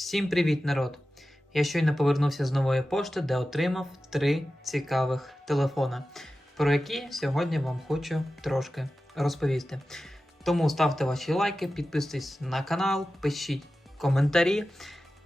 Всім привіт, народ! Я щойно повернувся з нової пошти, де отримав три цікавих телефона, про які сьогодні вам хочу трошки розповісти. Тому ставте ваші лайки, підписуйтесь на канал, пишіть коментарі.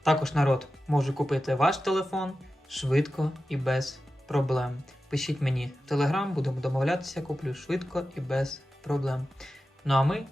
Також народ може купити ваш телефон швидко і без проблем. Пишіть мені в телеграм, будемо домовлятися, куплю швидко і без проблем. Ну а ми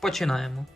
починаємо.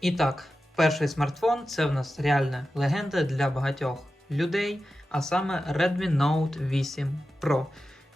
І так, перший смартфон це в нас реальна легенда для багатьох людей, а саме Redmi Note 8 Pro.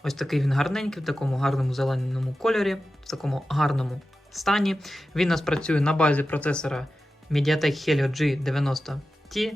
Ось такий він гарненький, в такому гарному зеленому кольорі, в такому гарному стані. Він у нас працює на базі процесора MediaTek Helio G90T.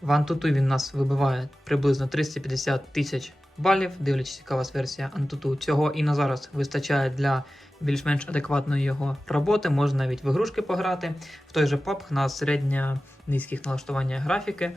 В Antutu він у нас вибиває приблизно 350 тисяч балів, дивлячись, яка у вас версія Antutu. Цього і на зараз вистачає для більш-менш адекватної його роботи. Можна навіть в ігрушки пограти. В той же PUBG на середньо низьких налаштуваннях графіки.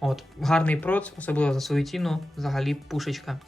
От, гарний проц, особливо за свою ціну, взагалі пушечка.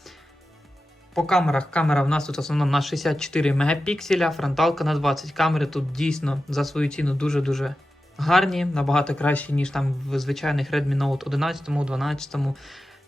По камерах камера в нас тут основно на 64 мегапікселя, фронталка на 20 камери. Тут дійсно за свою ціну дуже-дуже гарні, набагато кращі, ніж там в звичайних Redmi Note 11, 12.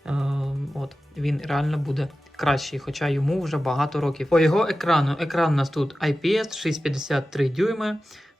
Е, от, він реально буде кращий, хоча йому вже багато років. По його екрану, екран у нас тут IPS 653 дюйми,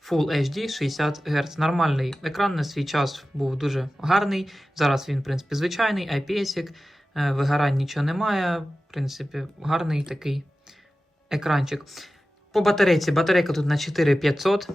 Full HD 60 Гц. Нормальний екран на свій час був дуже гарний. Зараз він, в принципі, звичайний, IPS, е, вигорань нічого немає. В принципі, гарний такий екранчик. По батарейці, батарейка тут на 4500.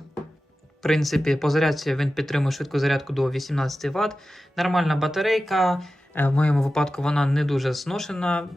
В принципі, по зарядці він підтримує швидку зарядку до 18 Вт. Нормальна батарейка. Е, В моєму випадку вона не дуже зношена.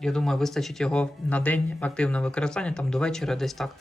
Я думаю, вистачить його на день активного використання, там до вечора, десь так.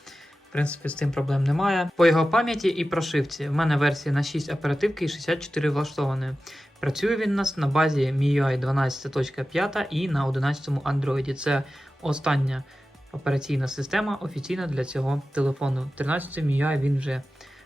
В принципі, з цим проблем немає. По його пам'яті і прошивці. В мене версія на 6 оперативки і 64 влаштованої. Працює він у нас на базі MIUI 12.5 і на 11 Android. Це остання операційна система офіційна для цього телефону. 13 MIUI він вже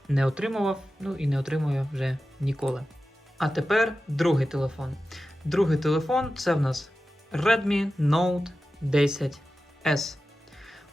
не отримував, ну і не отримує вже ніколи. А тепер другий телефон. Другий телефон це в нас Redmi Note 10S.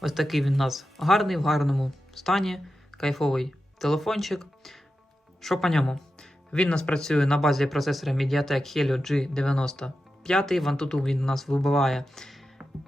Ось такий він у нас гарний, в гарному стані, кайфовий телефончик. Що по ньому? Він у нас працює на базі процесора MediaTek Helio G95. В Antutu він у нас вибиває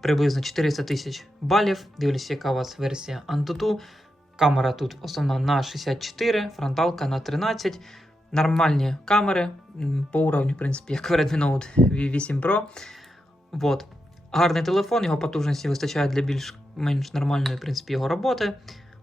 приблизно 400 тисяч балів. Дивлюсь, яка у вас версія Antutu. Камера тут основна на 64, фронталка на 13. Нормальні камери по уровню, в принципі, як Redmi Note 8 Pro. Вот. Гарний телефон, його потужності вистачає для більш-менш нормальної в принципі, його роботи.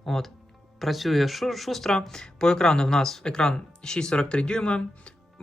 От. Працює шу- шустро. По екрану в нас екран 6,43 дюйма,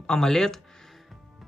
AMOLED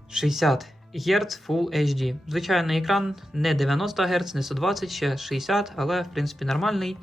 60 Гц Full HD. Звичайний екран не 90 Гц, не 120, ще 60, але в принципі нормальний,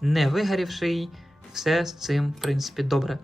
не вигорівший. Все з цим, в принципі, добре.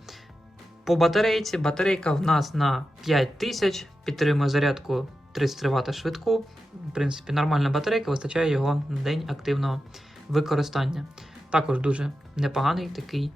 По батарейці, батарейка в нас на 5000, підтримує зарядку 33 Вт швидку. В принципі, нормальна батарейка, вистачає його на день активного використання. Також дуже непоганий такий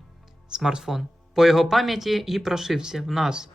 смартфон. По його пам'яті і прошивці в нас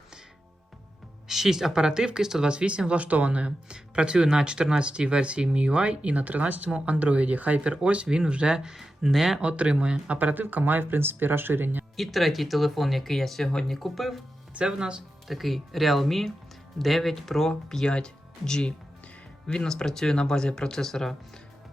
6 оперативки 128 влаштованої. Працює на 14-й версії MIUI і на 13-му Android. HyperOS він вже не отримує. Оперативка має, в принципі, розширення. І третій телефон, який я сьогодні купив, це в нас такий Realme 9 Pro 5G. Він у нас працює на базі процесора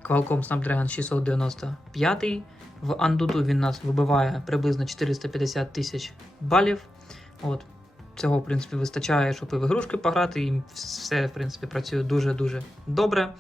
Qualcomm Snapdragon 695. В Antutu він нас вибиває приблизно 450 тисяч балів. От. Цього, в принципі, вистачає, щоб і в ігрушки пограти, і все, в принципі, працює дуже-дуже добре.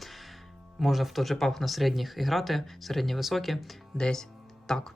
Можна в той же PUBG на середніх і грати, середні високі, десь так.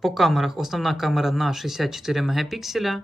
По камерах основна камера на 64 мегапікселя,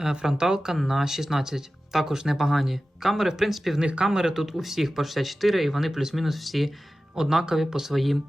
е, фронталка на 16. Також непогані камери. В принципі, в них камери тут у всіх по 64, і вони плюс-мінус всі однакові по своїм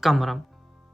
камерам.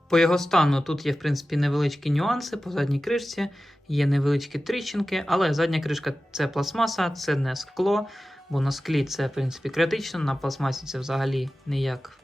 По його стану тут є, в принципі, невеличкі нюанси по задній кришці, є невеличкі тріщинки, але задня кришка це пластмаса, це не скло, бо на склі це, в принципі, критично, на пластмасі це взагалі ніяк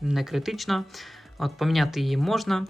не критично. От Поміняти її можна.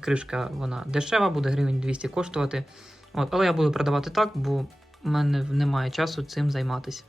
Кришка вона дешева, буде гривень 200 коштувати. От, але я буду продавати так, бо в мене немає часу цим займатися.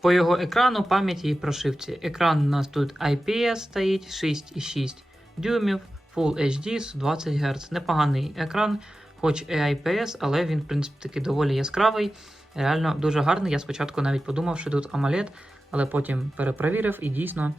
По його екрану, пам'яті і прошивці. Екран у нас тут IPS стоїть 6,6 дюймів, Full HD 120 Гц. Непоганий екран, хоч і IPS, але він, в принципі, таки доволі яскравий. Реально дуже гарний. Я спочатку навіть подумав, що тут AMOLED, але потім перепровірив і дійсно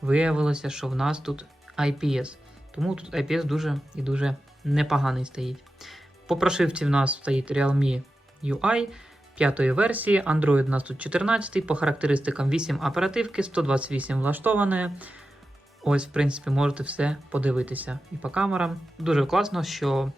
виявилося, що в нас тут IPS. Тому тут IPS дуже і дуже непоганий стоїть. По прошивці в нас стоїть Realme UI п'ятої версії, Android у нас тут 14, по характеристикам 8 оперативки, 128 влаштоване. Ось, в принципі, можете все подивитися. І по камерам. Дуже класно, що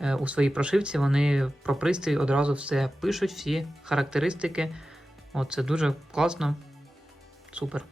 е, у своїй прошивці вони про пристрій одразу все пишуть, всі характеристики. От це дуже класно. Супер.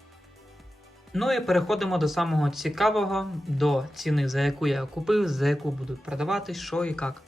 Ну і переходимо до самого цікавого, до ціни, за яку я купив, за яку будуть продавати, що і як.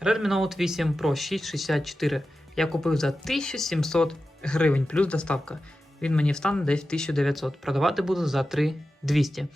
Redmi Note 8 Pro 664 я купив за 1700 гривень плюс доставка. Він мені встане десь 1900. Продавати буду за 3200.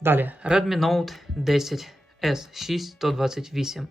Далі Redmi Note 10 S 6128.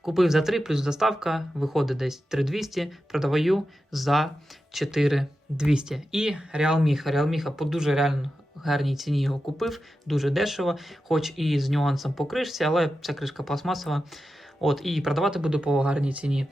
Купив за 3 плюс доставка, виходить десь 3200, продаваю за 4200. І Realme. Realme по дуже реально гарній ціні його купив, дуже дешево, хоч і з нюансом по кришці, але ця кришка пластмасова. От, і продавати буду по гарній ціні.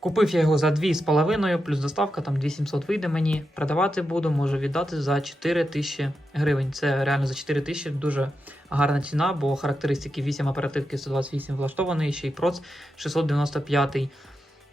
Купив я його за 2,5, плюс доставка, там 2700 вийде мені. Продавати буду, можу віддати за 4000 гривень. Це реально за 4000 дуже гарна ціна, бо характеристики 8 оперативки 128 влаштований, ще й проц 695.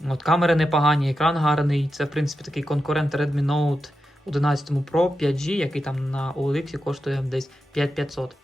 От Камери непогані, екран гарний. Це, в принципі, такий конкурент Redmi Note 11 Pro 5G, який там на OLX коштує десь 5500.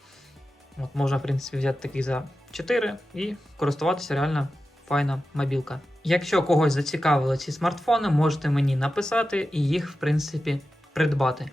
От Можна, в принципі, взяти такий за 4 і користуватися реально файна мобілка. Якщо когось зацікавили ці смартфони, можете мені написати і їх, в принципі, придбати.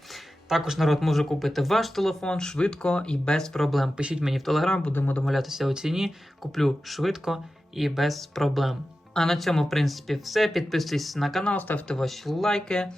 Також народ може купити ваш телефон швидко і без проблем. Пишіть мені в Телеграм, будемо домовлятися у ціні. Куплю швидко і без проблем. А на цьому, в принципі, все. Підписуйтесь на канал, ставте ваші лайки,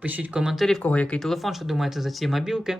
пишіть коментарі, в кого який телефон, що думаєте за ці мобілки.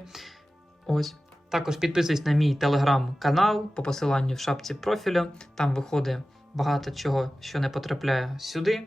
Ось. Також підписуйтесь на мій телеграм-канал по посиланню в шапці профілю. Там виходить багато чого, що не потрапляє сюди.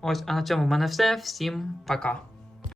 Ось, а на цьому в мене все. Всім пока.